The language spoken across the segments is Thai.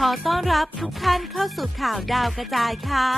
ขอต้อนรับทุกท่านเข้าสู่ข่าวดาวกระจายค่ะ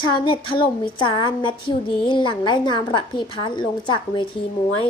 ชาวเน็ตถล่มวิจารณ์แมทธิวดีหลังไล่น้ำระพีพัฒน์ลงจากเวทีมวย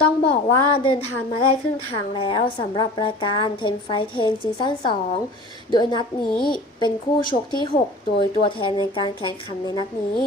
ต้องบอกว่าเดินทางมาได้ครึ่งทางแล้วสำหรับรายการ10 Fight 10ซีซั่น2 โดยนัดนี้เป็นคู่ชกที่ 6 โดยตัวแทนในการแข่งขันในนัดนี้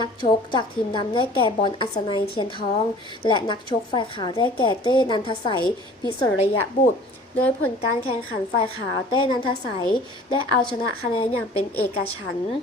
นักชกจากทีมดำได้แก่บอลอัศนัยเทียนทอง และนักชกฝ่ายขาวได้แก่เต้นันทสัยพิศรยะบุตร โดยผลการแข่งขันฝ่ายขาวเต้นันทสัยได้เอาชนะคะแนนอย่างเป็นเอกฉันท์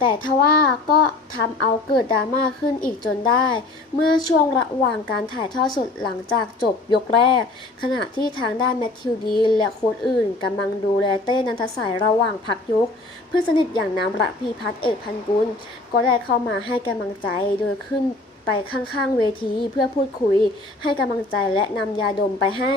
แต่ทว่าก็ทำเอาเกิดดราม่าขึ้นอีกจนได้ เมื่อช่วงระหว่างการถ่ายทอดสดหลังจากจบยกแรก ขณะที่ทางด้านแมทธิวดีนและโค้ชอื่นกำลังดูแลเต้นันทสายระหว่างพักยก เพื่อนสนิทอย่างน้ำระพีพัฒเอกพันกุล ก็ได้เข้ามาให้กำลังใจโดยขึ้นไปข้างๆเวทีเพื่อพูดคุย ให้กำลังใจและนำยาดมไปให้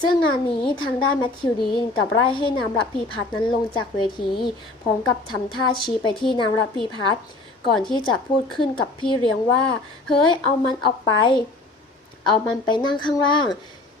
ซึ่งงานนี้ทางด้านแมทธิวดีนกับไร่ให้น้ำรับพีพัฒน์นั้นลงจากเวที พร้อมกับทำท่าชี้ไปที่น้ำรับพีพัฒน์ก่อนที่จะพูดขึ้นกับพี่เลี้ยงว่า เฮ้ย เอามันออกไป เอามันไปนั่งข้างล่าง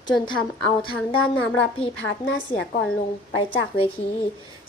จนทำเอาทางด้านน้ำรับพีพัฒน์หน้าเสียก่อนลงไปจากเวที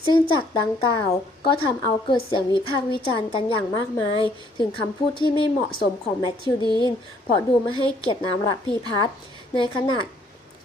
ซึ่งจากดังกล่าวก็ทำเอาเกิดเสียงวิพากษ์วิจารณ์กันอย่างมากมาย ถึงคำพูดที่ไม่เหมาะสมของแมทธิวดีนเพราะดูไม่ให้เกียรติน้ำรับพีพัฒน์ในขณะ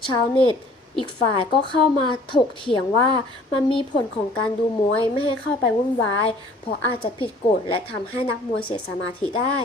ชาวเน็ต อีกฝ่ายก็เข้ามาถกเถียงว่ามันมีผลของการดูมวยไม่ให้เข้าไปวุ่นวาย เพราะอาจจะผิดกฎและทำให้นักมวยเสียสมาธิได้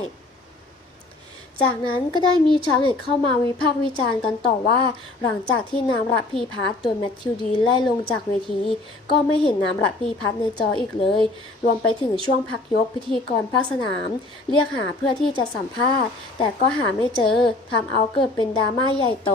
จากนั้นก็ได้มีชาวเน็ตเข้ามาวิพากษ์วิจารณ์กันต่อว่า หลังจากที่น้ำระพีพัฒน์โดนแมทธิวดีไล่ลงจากเวที ก็ไม่เห็นน้ำระพีพัฒน์ในจออีกเลย รวมไปถึงช่วงพักยกพิธีกรภาคสนาม เรียกหาเพื่อที่จะสัมภาษณ์ แต่ก็หาไม่เจอทำเอาเกิดเป็นดราม่าใหญ่โต